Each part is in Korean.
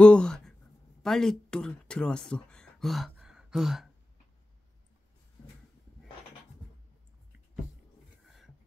오, 빨리 또 들어왔어. 어, 어.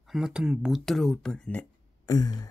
하마터면 못 들어올 뻔했네. 으.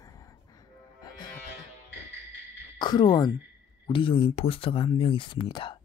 크로원, 우리 중 임포스터가 한 명 있습니다.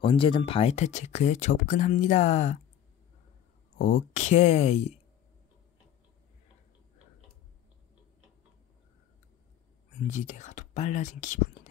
언제든 바이타 체크에 접근합니다. 오케이. 왠지 내가 더 빨라진 기분이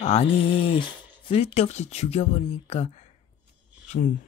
아니, 쓸데없이 죽여버리니까 좀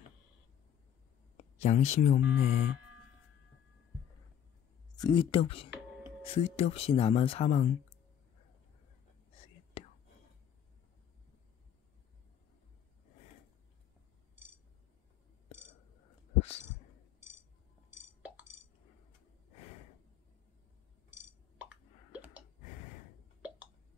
양심이 없네. 쓸데없이, 쓸데없이 나만 사망.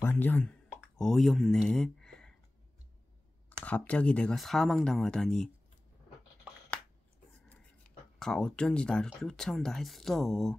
완전 어이없네. 갑자기 내가 사망당하다니. 가 어쩐지 나를 쫓아온다 했어.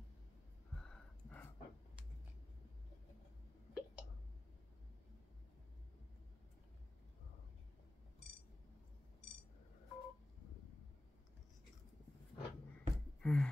음.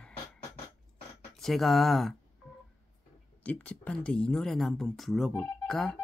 제가 찝찝한데 이 노래나 한번 불러볼까?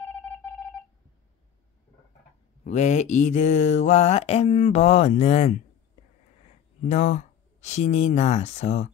웨이드와 엠버는 너 신이 나서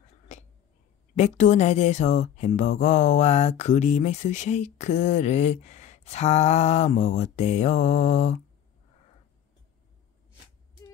맥도날드에서 햄버거와 Grimace 쉐이크를 사 먹었대요.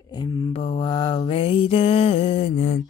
엠버와 웨이드는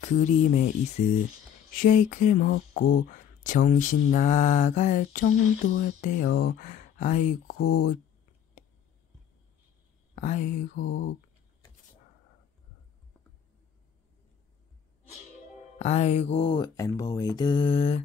Grimace 쉐이크를 먹고 정신 나갈 정도였대요. 아이고, 아이고, 아이고, 엠버웨이드,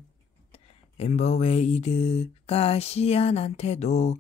엠버웨이드가 시안한테도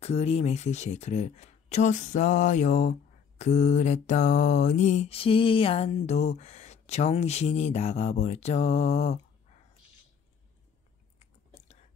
Grimace 쉐이크를 줬어요. 그랬더니 시안도 정신이 나가버렸죠.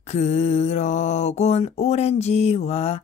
그러곤 오렌지와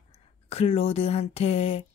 클로드한테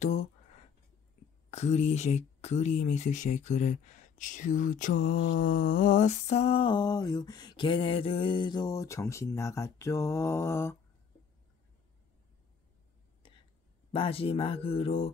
또 그리 쉐이크, 그리메스 쉐이크를 주줬어요. 걔네들도 정신 나갔죠. 마지막으로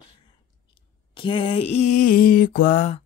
게일과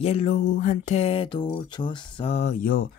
옐로우한테도 줬어요.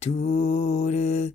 둘을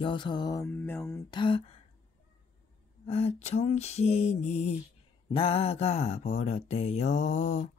여섯 명 다 아, 정신이 나가 버렸대요.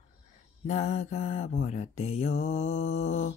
나가 버렸대요.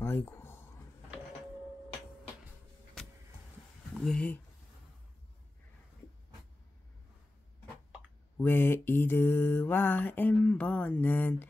아이고. 왜? 웨이드와 엠버는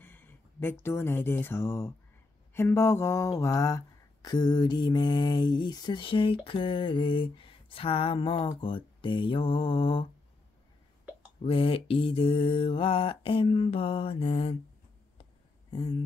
맥도날드에서 햄버거와 그리메이스 쉐이크를 사 먹었대요. 웨이드와 엠버는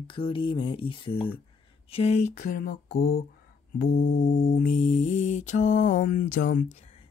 그리메이스 쉐이크를 먹고 몸이 점점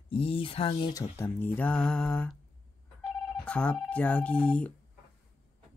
이상해졌답니다. 갑자기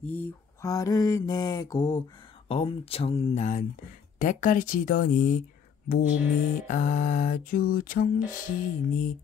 이 화를 내고 엄청난 대가를 치더니 몸이 아주 정신이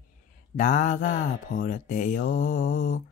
나가 버렸대요.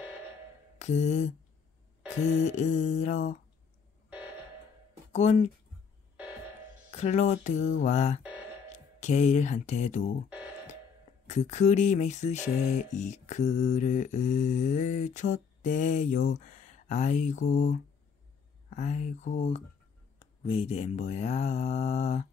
그, 그러, 꼰, 클로드와 게일한테도 그 크리맥스 쉐이크를 줬대요. 아이고, 아이고, 웨이드 엠버야.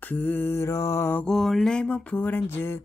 그러고 레몬 프렌즈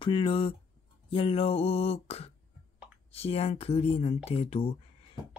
블루 옐로우 크 시안 그린한테도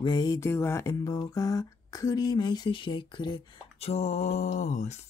웨이드와 엠버가 크리메이스 쉐이크를 줬어요.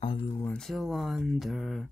I want to wonder.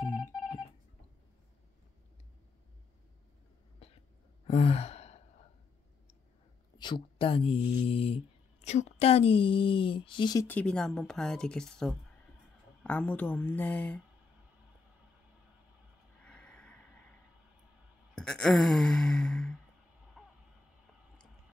김. 아. 죽다니. 죽다니. CCTV나 한번 봐야 되겠어. 아무도 없네. 음.